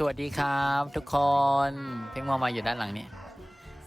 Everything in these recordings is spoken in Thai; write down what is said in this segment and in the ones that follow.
สวัสดีครับทุกคนเพ่งมองมาอยู่ด้านหลังนี่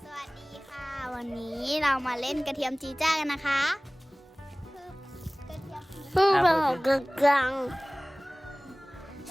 สวัสดีค่ะ วันนี้เรามาเล่นกระเทียมจีจ้ากันนะคะกระเทียมอะพูดสิกลาง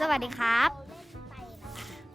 สวัสดีครับ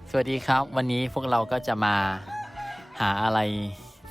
สวัสดีครับ วันนี้พวกเราก็จะมาหาอะไร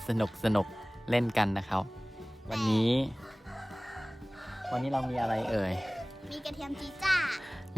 สนุกสนุกเล่นกันนะครับ วันนี้ วันนี้เรามีอะไรเอ่ยมีกระเทียมจีจ้า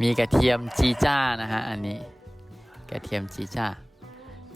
มีกระเทียมจีจ้านะฮะอันนี้ กระเทียมจีจ้า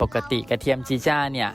ปกติกระเทียมจีจ้าเนี่ย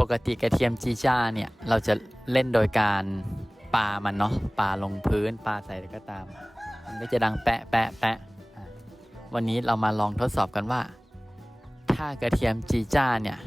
ปกติกระเทียมจีจ้าเนี่ยเราจะเล่นโดยการปามันเนาะปาลงพื้นปาใส่อะไรก็ตาม มันก็จะดังแปะแปะแปะอะวันนี้เรามาลองทดสอบกันว่า ถ้ากระเทียมจีจ้าเนี่ย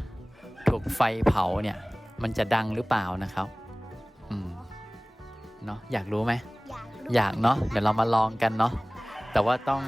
ถูกไฟเผาเนี่ยมันจะดังหรือเปล่านะครับอืมเนาะอยากรู้ไหมอยากรู้อยากเนาะเดี๋ยวเรามาลองกันเนาะแต่ว่าต้อง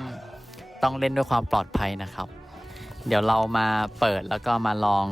ต้องเล่นด้วยความปลอดภัยนะครับ เดี๋ยวเรามาเปิดแล้วก็มาลอง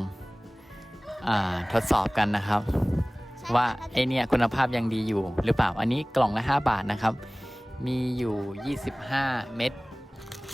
อาทดสอบกันนะครับใช่ว่าค่ะไอเนี่ยคุณภาพยังดีอยู่หรือเปล่าอันนี้กล่องละ 5 บาทนะครับ มีอยู่ 25 เม็ด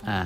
อ่า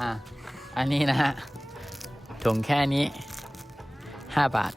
อ่าอันนี้นะฮะถุงแค่นี้ 5 บาท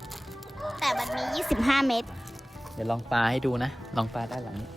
แต่มันมี 25 เม็ดเดี๋ยวลองปลาให้ดูนะ ลองปลาด้านหลังนี้ดั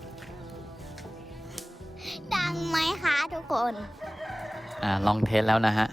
งไหมคะทุกคน อ่าลองเทสแล้วนะฮะ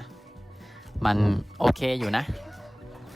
มันโอเคอยู่นะ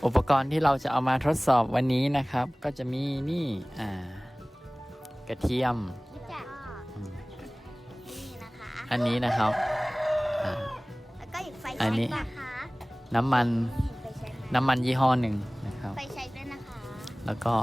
อุปกรณ์ที่เราจะเอามาทดสอบวันนี้นะครับ ก็จะมีนี่อ่ากระเทียมจ้ะอืมนี่นะคะ อันนี้นะครับอ่าแล้วก็อีกไฟอัแช็นกนี้ นะคะน้ำมันเห็นไฟแช็กไหมน้ำมันยี่ห้อหนึ่งนะครับ ไฟแช็กด้วยนะคะแล้วก็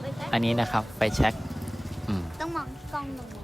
ไฟแช็กอันนี้นะครับไฟแช็กอืมต้องมองกล้องตรงนี้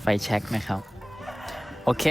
ไฟแช็กนะครับ โอเค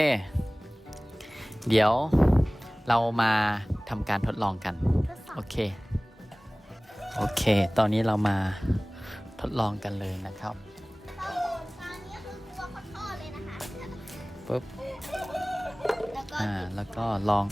เดี๋ยวเรามาทำการทดลองกันทดสอบโอเค โอเค ตอนนี้เรามาทดลองกันเลยนะครับตอนนี้คือกลัวขอโทษเลยนะคะปุ๊บแล้วก็อ่า แล้วก็ลอง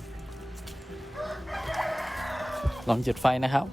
ลองจุดไฟนะครับ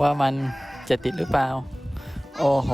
ว่ามันจะติดหรือเปล่า โอ้โห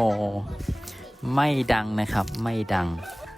ไม่ดังนะครับ ไม่ดัง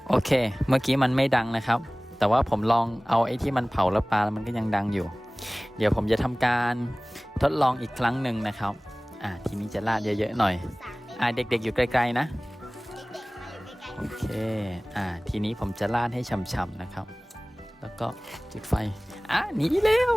โอเค เมื่อกี้มันไม่ดังนะครับ แต่ว่าผมลองเอาไอ้ที่มันเผาแล้วปลาแล้วมันก็ยังดังอยู่ เดี๋ยวผมจะทำการทดลองอีกครั้งหนึ่งนะครับ อ่าทีนี้จะลาดเยอะๆหน่อย อ่าเด็กๆอยู่ไกลๆนะ โอเค อ่า ทีนี้ผมจะราดให้ฉ่ำๆนะครับ แล้วก็จุดไฟ อะหนีเร็ว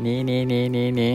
หนี่นี่นี่นี่นี่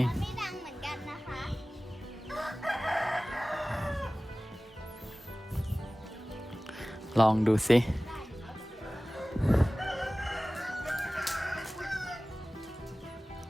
ลองดูสิ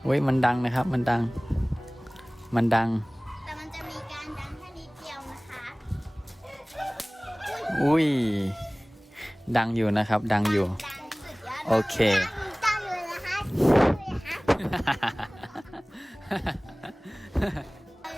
เว้ยมันดังนะครับ มันดัง มันดัง แต่มันจะมีการดังแค่นิดเดียวนะคะ อุ้ย ดังอยู่นะครับ ดังอยู่ ดังสุดยอดโอเค ดังเลยนะคะ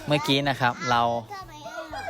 เมื่อกี้นะครับเราทำไมอะ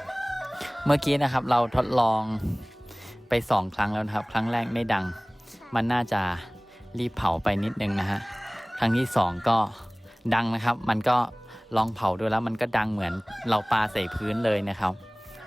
เมื่อกี้นะครับเราทดลอง ไปสองครั้งแล้วนะครับ ครั้งแรกไม่ดัง มันน่าจะรีบเผาไปนิดนึงนะฮะ ครั้งที่สองก็ดังนะครับ มันก็ลองเผาดูแล้วมันก็ดังเหมือนเราปาใส่พื้นเลยนะครับ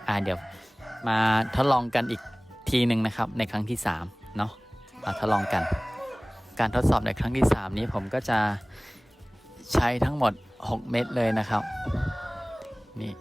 อ่าเดี๋ยวมาทดลองกันอีกทีหนึ่งนะครับ ในครั้งที่สามเนาะมาทดลองกัน การทดสอบในครั้งที่สามนี้ผมก็จะใช้ทั้งหมด 6 เม็ดเลยนะครับ นี่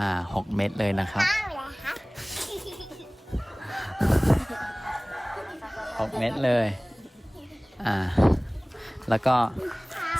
อ่าหกเม็ดเลยนะครับอ้าวเหรอคะหกเม็ดเลย อ่า แล้วก็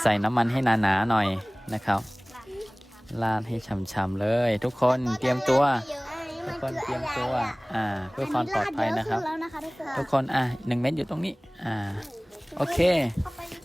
ใส่น้ำมันให้หนาๆหน่อยนะครับราดให้ฉ่ำๆเลย ทุกคนเตรียมตัว ทุกคนเตรียมตัว อ่า เพื่อความปลอดภัยนะครับแล้วนะคะทุกคนทุกคนอะหนึ่งเม็ดอยู่ตรงนี้ อ่า โอเค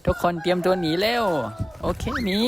ทุกคนเตรียมตัวหนีเร็ว โอเคหนี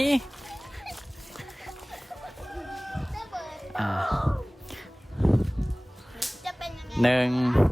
หนึ่ง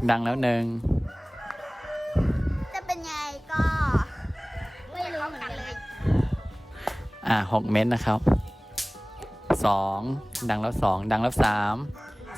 ดังแล้วหนึ่งจะเป็นยังไงก็ ไม่รู้เหมือนกันเลยอ่าหกเม็ดนะครับสองดังแล้วสองดังแล้วสาม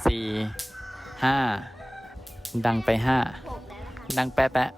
สี่ห้าดังไปห้าหกแล้วนะคะดังแปะแปะ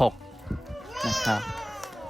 หกนะครับ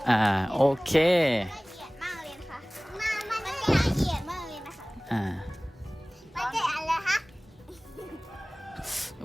อ่า โอเค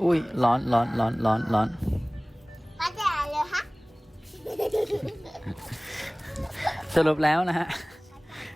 อียดมากเลยนะคะอ่ามันจะอะไรคะอุ้ยร้อนร้อนร้อนร้อนร้อนมาแด่เลยฮะสรุปแล้วนะฮะ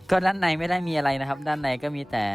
ก็ด้านในไม่ได้มีอะไรนะครับ ด้านในก็มีแต่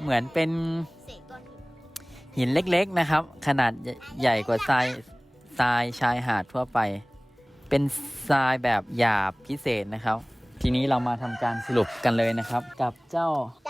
เหมือนเป็นเศษก้อนหินหินเล็กๆนะครับ ขนาดใหญ่กว่าทรายทรายชายหาดทั่วไป เป็นทรายแบบหยาบพิเศษนะครับ ทีนี้เรามาทำการสรุปกันเลยนะครับ กับเจ้าจับเจ้าค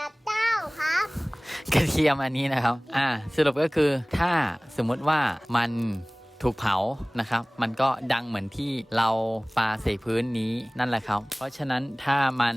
รับ กระเทียมอันนี้นะครับ อ่า สรุปก็คือถ้าสมมุติว่ามันถูกเผานะครับ มันก็ดังเหมือนที่เราปาใส่พื้นนี้นั่นแหละครับ เพราะฉะนั้นถ้ามัน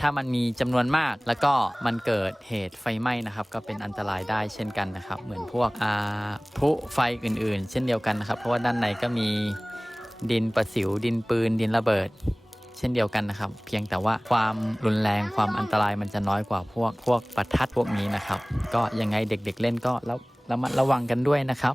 ถ้ามันมีจำนวนมากแล้วก็มันเกิดเหตุไฟไหม้นะครับ ก็เป็นอันตรายได้เช่นกันนะครับ เหมือนพวกอ่าพลุไฟอื่น ๆ เช่นเดียวกันนะครับ เพราะว่าด้านในก็มีดินประสิวดินปืนดินระเบิด ช่นเดียวกันนะครับ เพียงแต่ว่าความรุนแรงความอันตรายมันจะน้อยกว่าพวกพวกประทัดพวกนี้นะครับ ก็ยังไงเด็กๆเล่นก็แล้วระมัดระวังกันด้วยนะครับ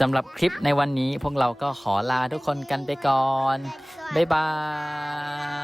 สำหรับคลิปในวันนี้พวกเราก็ขอลาทุกคนกันไปก่อน บ๊ายบาย